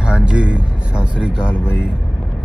ਹਾਂਜੀ, ਸਤਿ ਸ੍ਰੀ ਅਕਾਲ ਬਾਈ।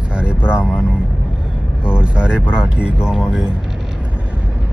ਸਾਰੇ ਭਰਾਵਾਂ ਨੂੰ, ਹੋਰ ਸਾਰੇ ਭਰਾ ਠੀਕ ਹੋਵਾਂਗੇ?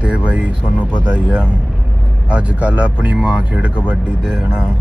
ਤੇ ਬਈ, ਤੁਹਾਨੂੰ ਪਤਾ ਹੀ ਆ ਅੱਜ ਕੱਲ ਆਪਣੀ ਮਾਂ ਖੇਡ ਕਬੱਡੀ ਦੇ ਹਨਾ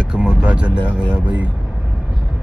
ਇੱਕ ਮੁੱਦਾ ਚੱਲਿਆ ਹੋਇਆ ਬਈ,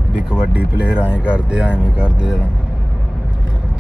ਵੀ ਕਬੱਡੀ ਪਲੇਅਰ ਐਂ ਕਰਦੇ ਆ, ਐਵੇਂ ਕਰਦੇ ਆ।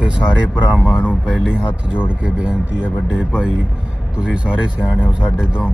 ਤੇ ਸਾਰੇ ਭਰਾਵਾਂ ਨੂੰ ਪਹਿਲੀ ਹੱਥ ਜੋੜ ਕੇ ਬੇਨਤੀ ਹੈ, ਵੱਡੇ ਭਾਈ, ਤੁਸੀਂ ਸਾਰੇ ਸਿਆਣੇ ਹੋ ਸਾਡੇ ਤੋਂ,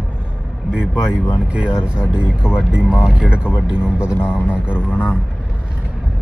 ਵੀ ਭਾਈ ਬਣ ਕੇ ਯਾਰ ਸਾਡੀ ਕਬੱਡੀ, ਮਾਂ ਖੇਡ ਕਬੱਡੀ ਨੂੰ ਬਦਨਾਮ ਨਾ ਕਰੋ, ਹਨਾ?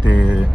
ਤੇ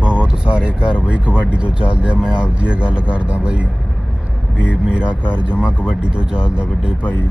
ਬਹੁਤ ਸਾਰੇ ਘਰ ਬਈ ਕਬੱਡੀ ਤੋਂ ਚੱਲਦੇ ਆ, ਮੈਂ ਆਪਦੀ ਇਹ ਗੱਲ ਕਰਦਾ ਬਈ, ਵੀ ਮੇਰਾ ਘਰ ਜਮਾ ਕਬੱਡੀ ਤੋਂ ਚੱਲਦਾ, ਵੱਡੇ ਭਾਈ।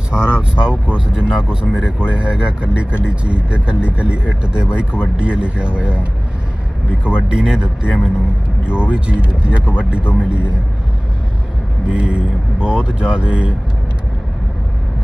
ਸਾਰਾ, ਸਭ ਕੁਝ ਜਿੰਨਾ ਕੁਝ ਮੇਰੇ ਕੋਲੇ ਹੈਗਾ ਕੱਲੀ ਕੱਲੀ ਚੀਜ਼ ਤੇ ਕੱਲੀ ਕੱਲੀ ਇੱਟ ਤੇ ਬਈ ਕਬੱਡੀ ਇਹ ਲਿਖਿਆ ਹੋਇਆ। ਵੀ ਕਬੱਡੀ ਨੇ ਦਿੱਤੀ ਹੈ ਮੈਨੂੰ, ਜੋ ਵੀ ਚੀਜ਼ ਦਿੱਤੀ ਹੈ ਕਬੱਡੀ ਤੋਂ ਮਿਲੀ ਹੈ। ਵੀ ਬਹੁਤ ਜ਼ਿਆਦਾ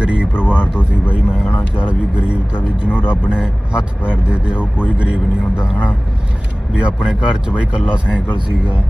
ਗਰੀਬ ਪਰਿਵਾਰ ਤੋਂ ਸੀ ਬਈ ਮੈਂ, ਹਨਾ, ਚੱਲ ਵੀ ਗਰੀਬ ਤਾਂ ਵੀ ਜਿਹਨੂੰ ਰੱਬ ਨੇ ਹੱਥ ਪੈਰ ਦੇ ਤੇ ਉਹ ਕੋਈ ਗਰੀਬ ਨਹੀਂ ਹੁੰਦਾ, ਹਨਾ। ਵੀ ਆਪਣੇ ਘਰ 'ਚ ਬਈ ਕੱਲਾ ਸਾਈਕਲ ਸੀਗਾ।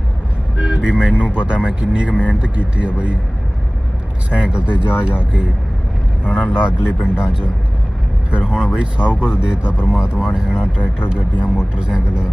ਵੀ ਮੈਨੂੰ ਪਤਾ ਮੈਂ ਕਿੰਨੀ ਕੁ ਮਿਹਨਤ ਕੀਤੀ ਆ ਬਈ, ਸਾਈਕਲ ਤੇ ਜਾ ਜਾ ਕੇ, ਹਨਾ, ਲਾਗਲੇ ਪਿੰਡਾਂ 'ਚ। ਫਿਰ ਹੁਣ ਬਈ ਸਭ ਕੁਝ ਦੇਤਾ ਪ੍ਰਮਾਤਮਾ ਨੇ, ਹਨਾ, ਟਰੈਕਟਰ, ਗੱਡੀਆਂ, ਮੋਟਰਸਾਈਕਲ।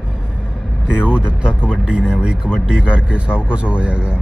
ਤੇ ਉਹ ਦਿੱਤਾ ਕਬੱਡੀ ਨੇ ਬਈ, ਕਬੱਡੀ ਕਰਕੇ ਸਭ ਕੁਝ ਹੋਇਆਗਾ।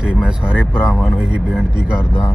ਤੇ ਮੈਂ ਸਾਰੇ ਭਰਾਵਾਂ ਨੂੰ ਇਹੀ ਬੇਨਤੀ ਕਰਦਾ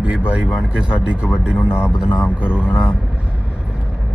ਵੀ ਬਾਈ ਬਣ ਕੇ ਸਾਡੀ ਕਬੱਡੀ ਨੂੰ ਨਾ ਬਦਨਾਮ ਕਰੋ, ਹਨਾ?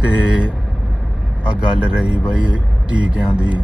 ਤੇ ਆ ਗੱਲ ਰਹੀ ਬਾਈ ਟੀਕਿਆਂ ਦੀ।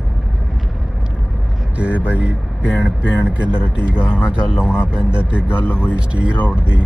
ਤੇ ਬਾਈ ਪੇਨ ਪੇਨ ਕਿਲਰ ਟੀਕਾ, ਹਨਾ? ਚੱਲ ਲਾਉਣਾ ਪੈਂਦਾ ਤੇ ਗੱਲ ਹੋਈ ਸਟੀਰ ਸਟੀਰੋਇਡ ਦੀ।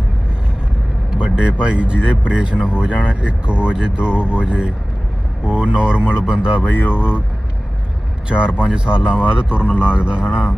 ਵੱਡੇ ਭਾਈ ਜਿਹਦੇ ਆਪਰੇਸ਼ਨ ਹੋ ਜਾਣ, ਇੱਕ ਹੋ ਜੇ, ਦੋ ਹੋ ਜੇ, ਉਹ ਨਾਰਮਲ ਬੰਦਾ ਬਈ, ਉਹ 4-5 ਸਾਲਾਂ ਬਾਅਦ ਤੁਰਨ ਲੱਗਦਾ, ਹਨਾ।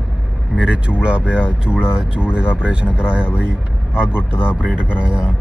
ਮੇਰੇ ਚੂਲਾ ਪਿਆ, ਚੂਲਾ, ਚੂਲੇ ਦਾ ਆਪਰੇਸ਼ਨ ਕਰਾਇਆ ਬਈ ਆ ਗੁੱਟ ਦਾ ਆਪਰੇਟ ਕਰਾਇਆ।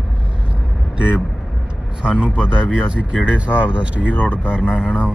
ਤੇ ਸਾਨੂੰ ਪਤਾ ਵੀ ਅਸੀਂ ਕਿਹੜੇ ਹਿਸਾਬ ਦਾ ਸਟੀਲ ਰੋਡ ਕਰਨਾ ਹੈ ਨਾ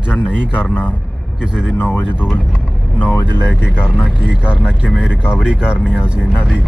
ਜਾਂ ਨਹੀਂ ਕਰਨਾ, ਕਿਸੇ ਦੀ ਨੌਲੇਜ ਤੋਂ, ਨੌਲੇਜ ਲੈ ਕੇ ਕਰਨਾ, ਕੀ ਕਰਨਾ, ਕਿਵੇਂ ਰਿਕਵਰੀ ਕਰਨੀ ਆ ਅਸੀਂ ਇਹਨਾਂ ਦੀ।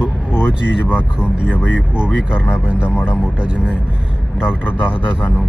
ਉਹ ਉਹ ਚੀਜ਼ ਵੱਖ ਹੁੰਦੀ ਹੈ ਬਈ, ਉਹ ਵੀ ਕਰਨਾ ਪੈਂਦਾ ਮਾੜਾ ਮੋਟਾ, ਜਿਵੇਂ ਡਾਕਟਰ ਦੱਸਦਾ ਸਾਨੂੰ।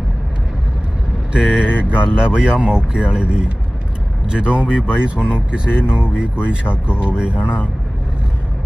ਤੇ ਗੱਲ ਹੈ ਬਈ ਆ ਮੌਕੇ ਵਾਲੇ ਦੀ। ਜਦੋਂ ਵੀ ਬਾਈ ਤੁਹਾਨੂੰ ਕਿਸੇ ਨੂੰ ਵੀ ਕੋਈ ਸ਼ੱਕ ਹੋਵੇ, ਹਨਾ?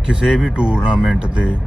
ਕਿਸੇ ਵੀ ਟੂਰਨਾਮੈਂਟ ਤੇ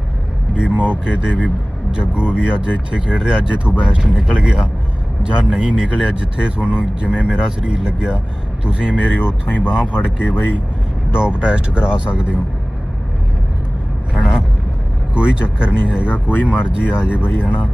ਵੀ ਮੌਕੇ ਤੇ ਵੀ ਜੱਗੂ ਵੀ ਅੱਜ ਇੱਥੇ ਖੇਡ ਰਿਹਾ, ਅੱਜ ਇਥੋਂ ਬੈਸਟ ਨਿਕਲ ਗਿਆ ਜਾਂ ਨਹੀਂ ਨਿਕਲਿਆ, ਜਿੱਥੇ ਤੁਹਾਨੂੰ ਜਿਵੇਂ ਮੇਰਾ ਸਰੀਰ ਲੱਗਿਆ, ਤੁਸੀਂ ਮੇਰੀ ਉੱਥੋਂ ਹੀ ਬਾਹ ਫੜ ਕੇ ਬਈ ਡੋਪ ਟੈਸਟ ਕਰਾ ਸਕਦੇ ਹੋ। ਹਨਾ? ਕੋਈ ਚੱਕਰ ਨਹੀਂ ਹੈਗਾ, ਕੋਈ ਮਰਜ਼ੀ ਆ ਜੇ ਬਈ, ਹਨਾ?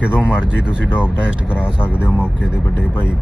ਕਦੋਂ ਮਰਜ਼ੀ ਤੁਸੀਂ ਡੋਪ ਟੈਸਟ ਕਰਾ ਸਕਦੇ ਹੋ ਮੌਕੇ ਤੇ ਵੱਡੇ ਭਾਈ।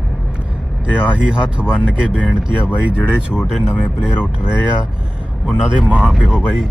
ਤੇ ਆਹੀ ਹੱਥ ਬੰਨ ਕੇ ਬੇਨਤੀ ਆ ਬਾਈ, ਜਿਹੜੇ ਛੋਟੇ ਨਵੇਂ ਪਲੇਅਰ ਉੱਠ ਰਹੇ ਆ, ਉਹਨਾਂ ਦੇ ਮਾਂ ਪਿਓ ਬਾਈ,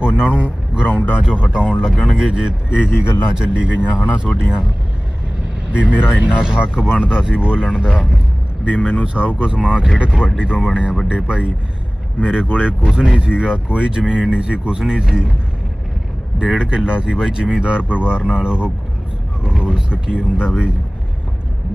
ਉਹਨਾਂ ਨੂੰ ਗਰਾਊਂਡਾਂ 'ਚੋਂ ਹਟਾਉਣ ਲੱਗਣਗੇ ਜੇ ਇਹੀ ਗੱਲਾਂ ਚੱਲੀ ਗਈਆਂ ਹਨਾ ਤੁਹਾਡੀਆਂ। ਵੀ ਮੇਰਾ ਇੰਨਾ ਕੁ ਹੱਕ ਬਣਦਾ ਸੀ ਬੋਲਣ ਦਾ, ਵੀ ਮੈਨੂੰ ਸਭ ਕੁਝ ਮਾਂ ਖੇਡ ਕਬੱਡੀ ਤੋਂ ਬਣਿਆ ਵੱਡੇ ਭਾਈ। ਮੇਰੇ ਕੋਲੇ ਕੁਝ ਨਹੀਂ ਸੀਗਾ, ਕੋਈ ਜ਼ਮੀਨ ਨਹੀਂ ਸੀ ਕੁਝ ਨਹੀਂ ਸੀ। ਡੇਢ ਕਿੱਲਾ ਸੀ ਬਾਈ, ਜ਼ਿਮੀਂਦਾਰ ਪਰਿਵਾਰ ਨਾਲ ਉਹ ਉਹ ਸਕੀ ਹੁੰਦਾ ਵੀ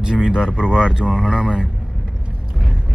ਜ਼ਿਮੀਂਦਾਰ ਪਰਿਵਾਰ ਚੋਂ ਆ, ਹਨਾ ਮੈਂ?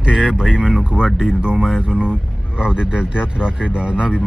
ਤੇ ਬਈ ਮੈਨੂੰ ਕਬੱਡੀ ਤੋਂ ਮੈਂ ਤੁਹਾਨੂੰ ਆਪਦੇ ਦਿਲ ਤੇ ਹੱਥ ਰੱਖ ਕੇ ਦੱਸਦਾ ਵੀ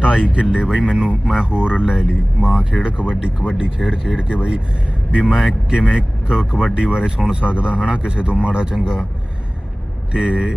2.5 ਕਿੱਲੇ ਬਈ ਮੈਨੂੰ ਮੈਂ ਹੋਰ ਲੈ ਲਈ। ਮਾਂ ਖੇਡ ਕਬੱਡੀ ਕਬੱਡੀ ਖੇਡ ਖੇਡ ਕੇ ਬਈ ਵੀ ਮੈਂ ਕਿਵੇਂ ਕ- ਕਬੱਡੀ ਬਾਰੇ ਸੁਣ ਸਕਦਾ, ਹਨਾ, ਕਿਸੇ ਤੋਂ ਮਾੜਾ ਚੰਗਾ? ਤੇ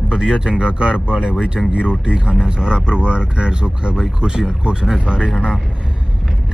ਵਧੀਆ ਚੰਗਾ ਘਰ ਪਾਲਿਆ ਬਈ, ਚੰਗੀ ਰੋਟੀ ਖਾਣਾ ਸਾਰਾ ਪਰਿਵਾਰ ਖੈਰ ਸੁੱਖ ਹੈ ਬਈ, ਖੁਸ਼ੀ ਖੁਸ਼ ਨੇ ਸਾਰੇ, ਹਨਾ?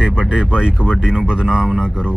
ਤੇ ਵੱਡੇ ਭਾਈ ਕਬੱਡੀ ਨੂੰ ਬਦਨਾਮ ਨਾ ਕਰੋ।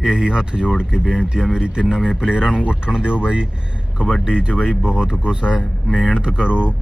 ਇਹੀ ਹੱਥ ਜੋੜ ਕੇ ਬੇਨਤੀ ਹੈ ਮੇਰੀ ਤੇ ਨਵੇਂ ਪਲੇਅਰਾਂ ਨੂੰ ਉੱਠਣ ਦਿਓ ਬਾਈ। ਕਬੱਡੀ 'ਚ ਬਾਈ ਬਹੁਤ ਕੁਛ ਹੈ। ਮਿਹਨਤ ਕਰੋ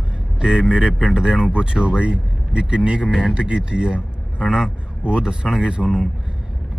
ਤੇ ਮੇਰੇ ਪਿੰਡ ਦੇ ਨੂੰ ਪੁੱਛਿਓ ਬਾਈ ਵੀ ਕਿੰਨੀ ਕੁ ਮਿਹਨਤ ਕੀਤੀ ਆ, ਹਨਾ? ਉਹ ਦੱਸਣਗੇ ਤੁਹਾਨੂੰ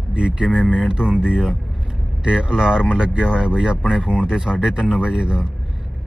ਵੀ ਕਿਵੇਂ ਮਿਹਨਤ ਹੁੰਦੀ ਆ। ਤੇ ਅਲਾਰਮ ਲੱਗਿਆ ਹੋਇਆ ਬਾਈ ਆਪਣੇ ਫੋਨ ਤੇ 3:30 ਵਜੇ ਦਾ।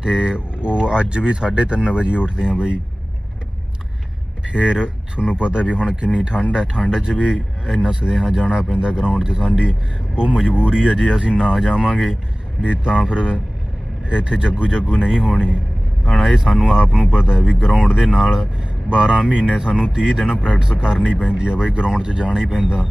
ਤੇ ਉਹ ਅੱਜ ਵੀ 3:30 ਵਜੇ ਉੱਠਦੇ ਆ ਬਾਈ। ਫਿਰ ਤੁਹਾਨੂੰ ਪਤਾ ਵੀ ਹੁਣ ਕਿੰਨੀ ਠੰਡ ਹੈ, ਠੰਡ 'ਚ ਵੀ ਇੰਨਾ ਸਦੇਹਾ ਜਾਣਾ ਪੈਂਦਾ ਗਰਾਊਂਡ 'ਚ ਸਾਡੀ, ਉਹ ਮਜਬੂਰੀ ਹੈ ਜੇ ਅਸੀਂ ਨਾ ਜਾਵਾਂਗੇ ਵੀ ਤਾਂ ਫਿਰ ਇੱਥੇ ਜੱਗੂ ਜੱਗੂ ਨਹੀਂ ਹੋਣੀ। ਹਣਾ ਇਹ ਸਾਨੂੰ ਆਪ ਨੂੰ ਪਤਾ ਹੈ ਵੀ ਗਰਾਊਂਡ ਦੇ ਨਾਲ 12 ਮਹੀਨੇ ਸਾਨੂੰ 30 ਦਿਨ ਪ੍ਰੈਕਟਿਸ ਕਰਨੀ ਪੈਂਦੀ ਆ ਬਈ ਗਰਾਊਂਡ 'ਚ ਜਾਣਾ ਹੀ ਪੈਂਦਾ।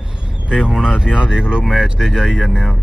ਤੇ ਹੁਣ ਅਸੀਂ ਆਹ ਦੇਖ ਲਓ ਮੈਚ ਤੇ ਜਾਈ ਜਾਂਦੇ ਆ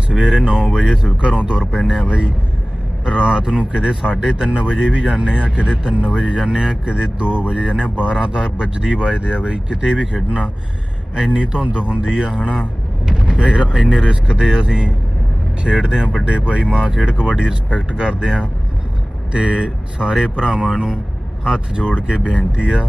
ਸਵੇਰੇ 9 ਵਜੇ ਸ- ਘਰੋਂ ਤੁਰ ਪੈਂਦੇ ਆ ਬਈ। ਰਾਤ ਨੂੰ ਕਿਤੇ 3:30 ਵਜੇ ਵੀ ਜਾਂਦੇ ਆ, ਕਿਤੇ 3 ਵਜੇ ਜਾਂਦੇ ਆ, ਕਿਤੇ 2 ਵਜੇ ਜਾਂਦੇ ਆ 12 ਤਾਂ ਵੱਜਦੀ ਵੱਜਦੇ ਆ ਬਈ, ਕਿਤੇ ਵੀ ਖੇਡਣਾ। ਇੰਨੀ ਧੁੰਦ ਹੁੰਦੀ ਆ, ਹਨਾ? ਫਿਰ ਇੰਨੇ ਰਿਸਕ ਤੇ ਅਸੀਂ ਖੇਡਦੇ ਆ ਵੱਡੇ ਭਾਈ, ਮਾਂ ਖੇਡ ਕਬੱਡੀ ਰਿਸਪੈਕਟ ਕਰਦੇ ਆ। ਤੇ ਸਾਰੇ ਭਰਾਵਾਂ ਨੂੰ ਹੱਥ ਜੋੜ ਕੇ ਬੇਨਤੀ ਆ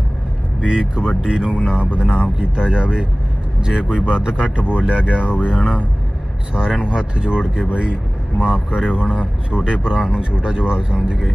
ਵੀ ਕਬੱਡੀ ਨੂੰ ਨਾ ਬਦਨਾਮ ਕੀਤਾ ਜਾਵੇ। ਜੇ ਕੋਈ ਵੱਧ ਘੱਟ ਬੋਲਿਆ ਗਿਆ ਹੋਵੇ, ਹਨਾ? ਸਾਰਿਆਂ ਨੂੰ ਹੱਥ ਜੋੜ ਕੇ ਬਈ ਮਾਫ ਕਰਿਓ ਹਨਾ, ਛੋਟੇ ਭਰਾ ਨੂੰ ਛੋਟਾ ਜਵਾਬ ਸਮਝ ਕੇ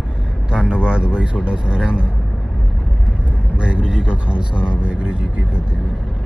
ਧੰਨਵਾਦ ਬਾਈ ਤੁਹਾਡਾ ਸਾਰਿਆਂ ਦਾ। ਵਾਹਿਗੁਰੂ ਜੀ ਕਾ ਖਾਲਸਾ, ਵਾਹਿਗੁਰੂ ਜੀ ਕੀ ਫਤਿਹ।